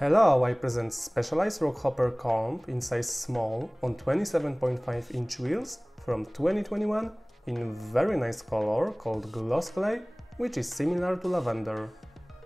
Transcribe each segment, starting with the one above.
Hello, I present Specialized Rockhopper Comp in size small on 27.5 inch wheels from 2021 in very nice color called Gloss Clay, which is similar to lavender.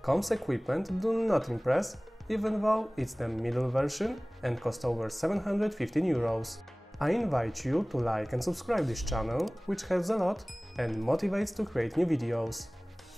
Comp's equipment do not impress, even though it's the middle version and cost over 715 euros. I invite you to like and subscribe this channel, which helps a lot and motivates to create new videos.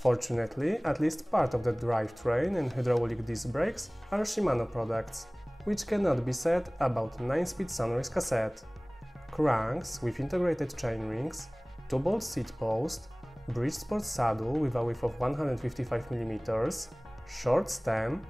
Fortunately, at least part of the drivetrain and hydraulic disc brakes are Shimano products, which cannot be said about 9-speed Sunrace cassette. Cranks with integrated chainrings, 2-bolt seat post, Bridgesport saddle with a width of 155mm, short stem,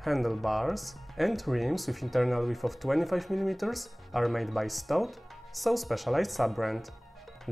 handlebars and rims with internal width of 25mm are made by Stout, so specialized sub-brand.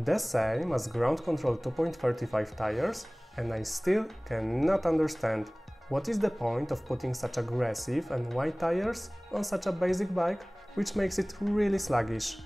The same as ground control 2.35 tires and I still cannot understand what is the point of putting such aggressive and wide tires on such a basic bike which makes it really sluggish.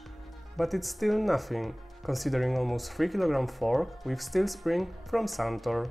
But it's still nothing, considering almost 3 kg fork with steel spring from Suntour.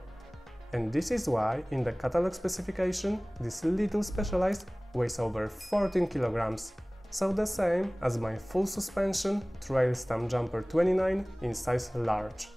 And this is why in the catalog specification this little specialized weighs over 14 kg, so the same as my full suspension Trail Stumpjumper 29 in size large.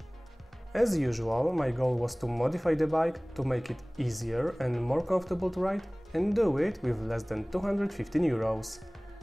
As usual, my goal was to modify the bike to make it easier and more comfortable to ride and do it with less than 215 euros.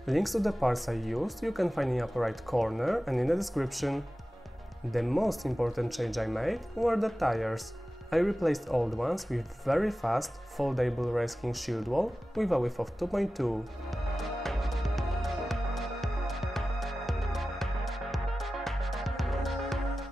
Links to the parts I used you can find in the upper right corner and in the description. The most important change I made were the tires. I replaced old ones with very fast, foldable racing Schwalbe with a width of 2.2.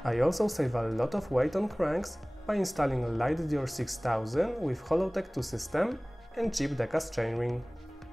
I also save a lot of weight on cranks by installing a Light Deore 6000 with Hollowtech 2 system and cheap Deckas chainring.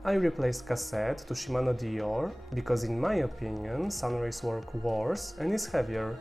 I replaced cassette to Shimano Deore because in my opinion Sunrace work worse and is heavier.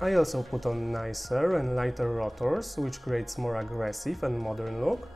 I also put on nicer and lighter rotors, which creates more aggressive and modern look,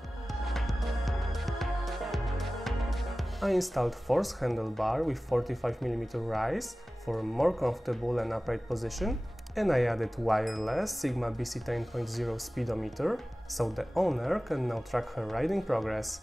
I installed force handlebar with 45mm rise for a more comfortable and upright position and I added wireless Sigma BC 10.0 speedometer so the owner can now track her riding progress.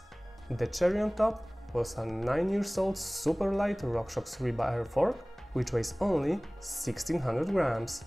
The cherry on top was a 9 years old super light RockShox Reba Air fork which weighs only 1600 grams.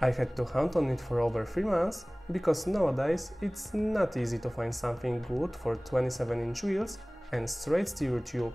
I had to hunt on it for over 3 months because nowadays it's not easy to find something good for 27 inch wheels and straight steerer tube.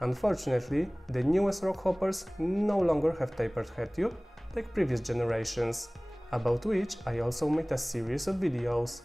Unfortunately, the newest rockhoppers no longer have tapered head tube like previous generations, about which I also made a series of videos.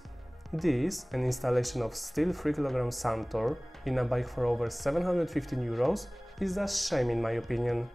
This, an installation of steel 3kg Suntour in a bike for over 715 euros, is a shame in my opinion.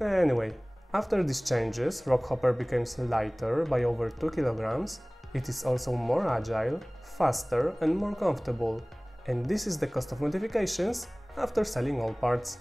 Anyway, after these changes, Rockhopper becomes lighter by over 2 kg, it is also more agile, faster and more comfortable, and this is the cost of modifications after selling all parts.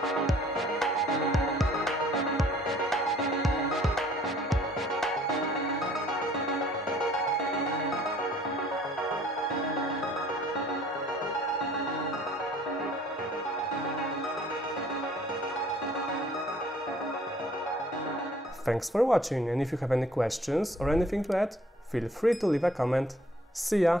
Thanks for watching and if you have any questions or anything to add, feel free to leave a comment. See ya!